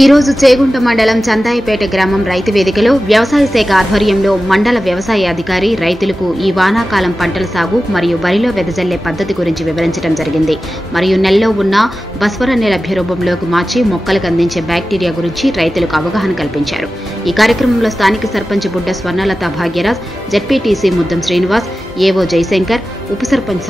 ఈ రోజు చేగుంట మండలం చందాయిపేట గ్రామం రైతు వేదికలో వ్యవసాయ శాఖ ఆధ్వర్యంలో మండల వ్యవసాయ అధికారి రైతులకు ఈ వానాకాలం పంటల సాగు మరియు వరిలో వెదజల్లే పద్ధతి గురించి వివరించడం జరిగింది. మరియు నెలలో ఉన్న బస్వర నేల భ్యరూపంలోకి మార్చి మొక్కలకు అందించే బ్యాక్టీరియా గురించి రైతులకు అవగాహన కల్పించారు. ఈ కార్యక్రమంలో స్థానిక సర్పంచ్ బుడ్డ స్వర్ణలత భాగ్యరాజ్ జడ్పీటీసీ ముద్దం శ్రీనివాస్ ఏవో జయశంకర్ ఉప సర్పంచ్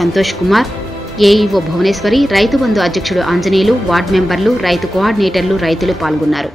సంతోష్ కుమార్ ఏఈఓ భువనేశ్వరి రైతు బంధు అధ్యక్షుడు ఆంజనేయులు వార్డు మెంబర్లు రైతు కోఆర్డినేటర్లు రైతులు పాల్గొన్నారు.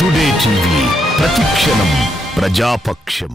టుడే టీవీ ప్రతిక్షణం ప్రజాపక్షం.